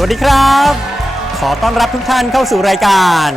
สวัสดีครับ ขอต้อนรับทุกท่านเข้าสู่รายการ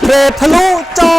เทรดทะลุจอ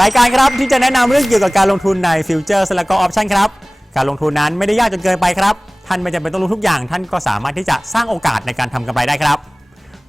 รายการครับที่จะแนะนำเรื่องเกี่ยวกับการลงทุนในฟิวเจอร์และก็ออปชันครับ การลงทุนนั้นไม่ได้ยากจนเกินไปครับ ท่านไม่จำเป็นต้องรู้ทุกอย่าง ท่านก็สามารถที่จะสร้างโอกาสในการทำกำไรได้ครับ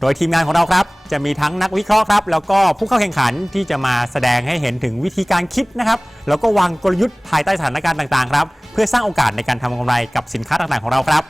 โดยทีมงานของเราครับ จะมีทั้งนักวิเคราะห์ครับ แล้วก็ผู้เข้าแข่งขันที่จะมาแสดงให้เห็นถึงวิธีการคิดนะครับ แล้วก็วางกลยุทธ์ภายใต้สถานการณ์ต่างๆครับ เพื่อสร้างโอกาสในการทำกำไรกับสินค้าต่างๆของเราครับ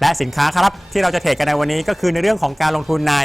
และสินค้าครับที่เราจะเทรดกันในวันนี้ก็คือในเรื่องของการลงทุนใน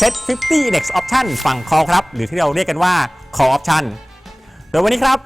Set 50 Index Option ฝั่ง Call ครับ หรือที่เราเรียกกันว่า Call Option โดยวันนี้ครับ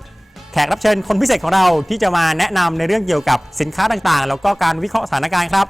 แขกรับเชิญคนพิเศษของเราที่จะมาแนะนำในเรื่องเกี่ยวกับสินค้าต่างๆ แล้วก็การวิเคราะห์สถานการณ์ครับ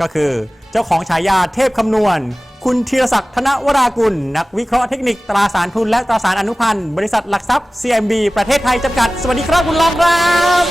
ก็คือเจ้าของฉายาเทพคำนวณ คุณธีรศักดิ์ธนวรากุล นักวิเคราะห์เทคนิคตราสารทุนและตราสารอนุพันธ์บริษัทหลักทรัพย์ CMB ประเทศไทยจำกัด สวัสดีครับคุณลองครับ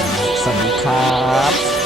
สวัสดีครับ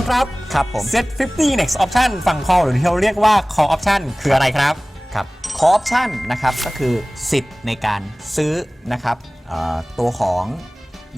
องครับ ครับผม Set 50 Index Option ฝั่ง Call หรือที่เราเรียกว่า Call Option คืออะไรครับ ครับ call option นะครับ ก็คือสิทธิ์ในการซื้อนะครับเอ่อตัวของ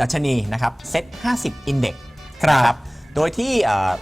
ดัชนีนะครับเซ็ต50 Index ครับ นะโดยที่เอ่อ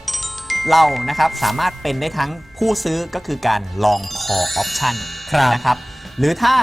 เรานะครับสามารถเป็นได้ทั้งผู้ซื้อก็คือการลอง call option ครับ นะครับ หรือถ้า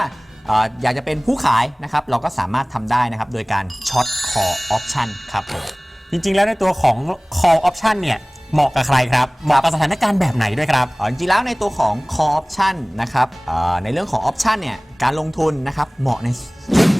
เอ่ออยากจะเป็นผู้ขายนะครับ เราก็สามารถทำได้นะครับ โดยการ short call option ครับผม จริงๆ แล้วในตัวของ call option เนี่ยเหมาะกับใครครับ เหมาะกับสถานการณ์แบบไหนด้วยครับ อ๋อจริงๆแล้วในตัวของ call option นะครับเอ่อในเรื่องของ option เนี่ยการลงทุนนะครับเหมาะใน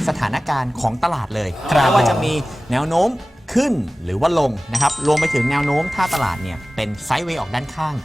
สถานการณ์ของตลาดเลยครับไม่ว่าจะมีแนวโน้มขึ้นหรือว่าลงนะครับรวมไปถึงแนวโน้มถ้าตลาดเนี่ยเป็นไซด์เวย์ออกด้านข้าง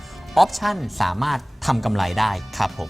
option สามารถทำกำไรได้ครับผม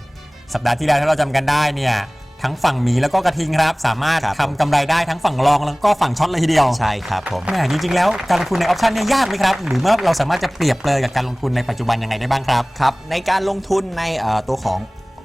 สัปดาห์ที่แล้วถ้าเราจำกันได้เนี่ย ทั้งฝั่งหมีแล้วก็กระทิงครับ สามารถครับทำกำไรได้ทั้งฝั่งรองแล้วก็ฝั่งช็อตเลยทีเดียวใช่ครับผม แหมจริงๆแล้วการลงทุนในออปชันเนี่ยยากไหมครับ หรือว่าเราสามารถจะเปรียบเลยกับการลงทุนในปัจจุบันยังไงได้บ้างครับ ครับในการลงทุนในเอ่อตัวของ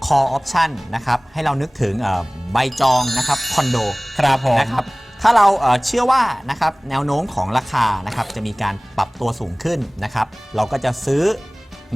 call option นะครับให้เรานึกถึงเอ่อใบจองนะครับคอนโดครับผม นะครับถ้าเราเอ่อเชื่อว่านะครับแนวโน้มของราคานะครับจะมีการปรับตัวสูงขึ้นนะครับเราก็จะซื้อ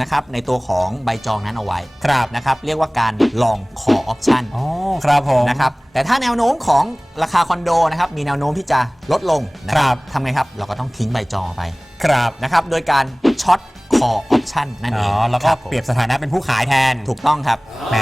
นะครับในตัวของใบจองนั้นเอาไว้ครับนะครับเรียกว่าการลอง call option อ๋อครับผมนะครับแต่ถ้าแนวโน้มของราคาคอนโดนะครับมีแนวโน้มที่จะลดลงนะคครัรับบทำไงครับเราก็ต้องทิ้งใบจองออกไปครับนะครับโดยการช็อต call option นั่นอ๋เองอแล้วก็ครับผมเปรียบสถานะเป็นผู้ขายแทนถูกต้องครับแหม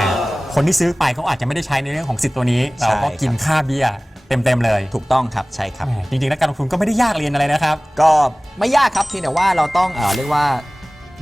คนที่ซื้อไปเขาอาจจะไม่ได้ใช้ในเรื่องของสิทธิ์ตัวนี้ใช่เราก็กินครับค่าเบี้ยเต็มๆเลยถูกต้องครับใช่ครับแหมจริงๆแล้วการลงทุนก็ไม่ได้ยากเรียนอะไรนะครับ ก็ไม่ยากครับเพียงแต่ว่าเราต้องเออเรียกว่า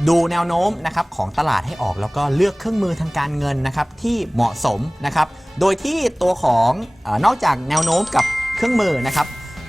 ดูแนวโน้มนะครับของตลาดให้ออกแล้วก็เลือกเครื่องมือทางการเงินนะครับที่เหมาะสมนะครับ โดยที่ตัวของเออนอกจากแนวโน้มกับเครื่องมือนะครับ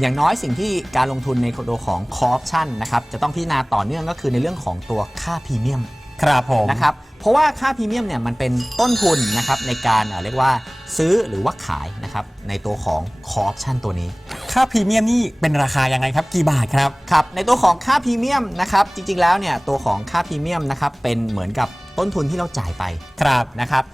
อย่างน้อยสิ่งที่การลงทุนในตัวของ call option นะครับจะต้องพิจารณาต่อเนื่องก็คือในเรื่องของตัวค่าพรีเมียมครับผมนะครับเพราะว่าค่าพรีเมียมเนี่ยมันเป็นต้นทุนนะครับในการเอ่อเรียกว่าซื้อหรือว่าขายนะครับในตัวของ call option ตัวนี้ ค่าพรีเมียมนี่เป็นราคายังไงครับ กี่บาทครับ ครับในตัวของค่าพรีเมียมนะครับจริงๆแล้วเนี่ยตัวของค่าพรีเมียมนะครับเป็นเหมือนกับต้นทุนที่เราจ่ายไปครับนะครับ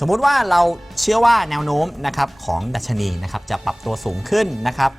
สมมุติว่าเราเชื่อว่าแนวโน้มนะครับของดัชนีนะครับจะปรับตัวสูงขึ้นนะครับ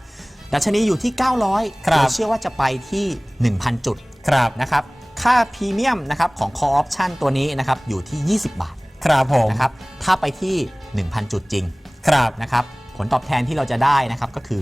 ดัชนีอยู่ที่ 900ครับ เราเชื่อว่าจะไปที่ 1,000 จุดครับนะครับค่าพรีเมียมนะครับของ call option ตัวนี้นะครับอยู่ที่ 20 บาทครับผมนะครับถ้าไปที่ 1,000 จุดจริง ครับนะครับ ผลตอบแทนที่เราจะได้นะครับก็คือ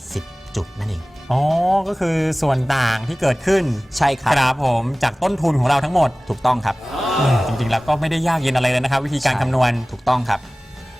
80 จุดนั่นเอง อ๋อ ก็คือส่วนต่างที่เกิดขึ้นใช่ครับครับผมจากต้นทุนของเราทั้งหมดถูกต้องครับแหมจริงๆ แล้วก็ไม่ได้ยากเย็นอะไรเลยนะครับ วิธีการใช่ คำนวณ ถูกต้องครับ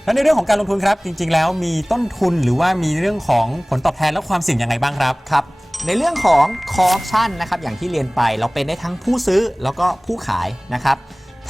แล้วในเรื่องของการลงทุนครับ จริง ๆ แล้วมีต้นทุนหรือว่ามีเรื่องของผลตอบแทนและความเสี่ยงยังไงบ้างครับ ครับในเรื่องของ call option นะครับอย่างที่เรียนไปเราเป็นได้ทั้งผู้ซื้อแล้วก็ผู้ขายนะครับ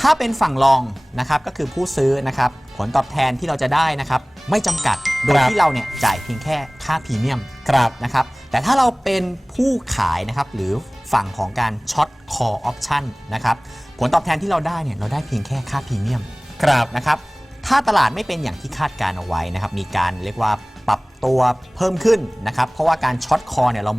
ถ้าเป็นฝั่งรองนะครับก็คือผู้ซื้อนะครับผลตอบแทนที่เราจะได้นะครับไม่จำกัดโดยครับที่เราเนี่ยจ่ายเพียงแค่ค่าพรีเมียมครับนะครับแต่ถ้าเราเป็นผู้ขายนะครับหรือฝั่งของการช็อต call option นะครับผลตอบแทนที่เราได้เนี่ยเราได้เพียงแค่ค่าพรีเมียมครับนะครับถ้าตลาดไม่เป็นอย่างที่คาดการเอาไว้นะครับมีการเรียกว่าปรับตัวเพิ่มขึ้นนะครับเพราะว่าการช็อตคอเนี่ยเรา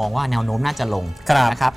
มองว่าแนวโน้มน่าจะลงครับนะครับ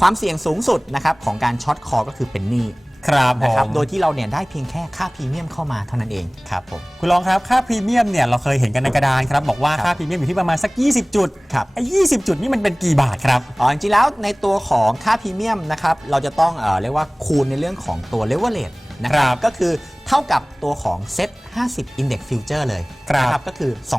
ความเสี่ยงสูงสุดนะครับของการช็อตคอก็คือเป็นหนี้ ครับผนะครับมโดยที่เราเนี่ยได้เพียงแค่ค่าพรีเมียมเข้ามาเท่านั้นเองครับผม คุณรองครับค่าพรีเมียมเนี่ยเราเคยเห็นกันในกระดานครับบอกว่าครับ ค่าพรีเมียมอยู่ที่ประมาณสัก 20 จุดครับ ไอ้20จุดนี่มันเป็นกี่บาทครับ อ๋อจริงๆแล้วในตัวของค่าพรีเมียมนะครับเราจะต้องเออเรียกว่าคูณในเรื่องของตัวเลเวลเลตนะคครัรับบก็คือเท่ากับตัวของเซ็ต50 Index Future เลยครับ นะก็คือ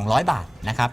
200 บาทนะครับ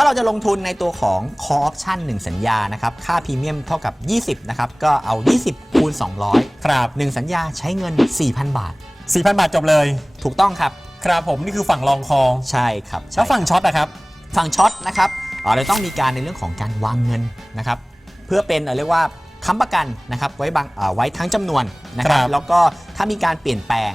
ถ้าเราจะลงทุนในตัวของ Call Option 1 สัญญานะครับ ค่าพรีเมียมเท่ากับ 20 นะครับ ก็เอา 20 คูณ 200 ครับ 1 สัญญาใช้เงิน 4,000 บาท 4,000 บาทจบเลย ถูกต้องครับ ครับผมนี่คือฝั่งรองคอใช่ครับใช่แล้วฝั่งช็อตนะครับ ฝั่งช็อตนะครับเอ่อเราต้องมีการในเรื่องของการวางเงินนะครับ เพื่อเป็นเอ่อเรียกว่า ค้ำประกันนะครับไว้บางเอ่อไว้ทั้งจำนวนนะครับครับแล้วก็ถ้ามีการเปลี่ยนแปลง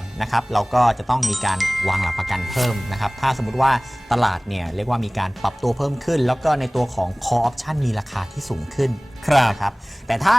นะครับเราก็จะต้องมีการวางหลักประกันเพิ่มนะครับถ้าสมมุติว่าตลาดเนี่ยเรียกว่ามีการปรับตัวเพิ่มขึ้น แล้วก็ในตัวของ call option มีราคาที่สูงขึ้นครับนะครับแต่ถ้า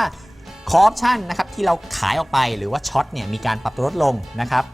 call option นะครับที่เราขายออกไปหรือว่าช็อตเนี่ยมีการปรับตัวลดลงนะครับ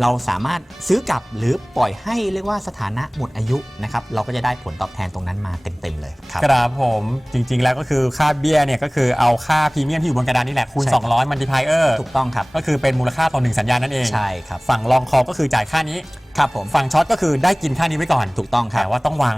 เราสามารถซื้อกลับหรือปล่อยให้เรียกว่าสถานะหมดอายุนะครับเราก็จะได้ผลตอบแทนตรงนั้นมาเต็มๆเลยครับ ครับผมจริงๆแล้วก็คือค่าเบี้ยเนี่ยก็คือเอาค่าพรีเมียมที่อยู่บนกระดานนี่แหละคูณ ใช่ครับ 200มัลติพายเออร์ถูกต้องครับ ก็คือเป็นมูลค่าต่อหนึ่งสัญญานั่นเองใช่ครับ ฝั่งรองคอก็คือจ่ายค่านี้ ครับผมฝั่งช็อตก็คือได้กินค่านี้ไว้ก่อนถูกต้องครัแต่บว่าต้องวาง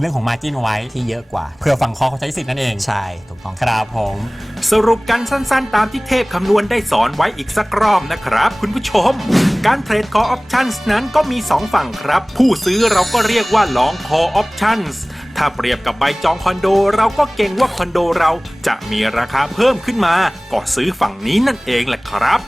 เรื่องของมาจิ้นเอาไว้ที่เยอะกว่าเพื่อฝั่งคอเขาใช้สิทธิ์นั่นเองใช่ถูกต้องครับผมสรุปกันสั้นๆ ตามที่เทพคำนวณได้สอนไว้อีกสักรอบนะครับ คุณผู้ชม การเทรด call options นั้นก็มี 2 ฝั่งครับ ผู้ซื้อเราก็เรียกว่า long call options ถ้าเปรียบกับใบจองคอนโด เราก็เก่งว่าคอนโดเราจะมีราคาเพิ่มขึ้นมา ก็ซื้อฝั่งนี้นั่นเองแหละครับ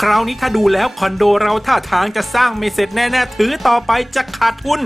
คราวนี้ถ้าดูแล้วคอนโดเราท่าทางจะสร้างไม่เสร็จแน่ๆถือต่อไปจะขาดทุน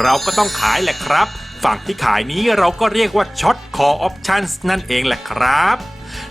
เราก็ต้องขายแหละครับ ฝั่งที่ขายนี้เราก็เรียกว่า short call options นั่นเองแหละครับ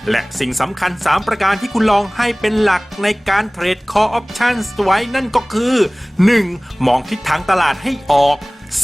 และสิ่งสำคัญ 3 ประการที่คุณลองให้เป็นหลักในการเทรด call options ไว้นั่นก็คือ 1. มองทิศทางตลาดให้ออก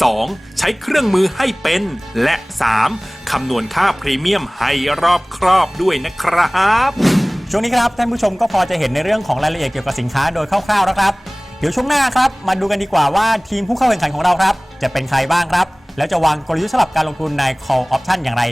2. ใช้เครื่องมือให้เป็น และ 3. คำนวณค่าพรีเมียมให้รอบครอบด้วยนะครับ ช่วงนี้ครับท่านผู้ชมก็พอจะเห็นในเรื่องของรายละเอียดเกี่ยวกับสินค้าโดยคร่าวๆแล้วครับ เดี๋ยวช่วงหน้าครับมาดูกันดีกว่าว่าทีมผู้เข้าแข่งขันของเราครับ จะเป็นใครบ้างครับ แล้วจะวางกลยุทธ์สำหรับการลงทุนใน call option อย่างไร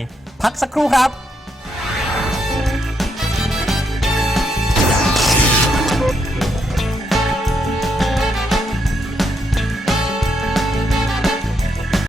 พักสักครู่ครับ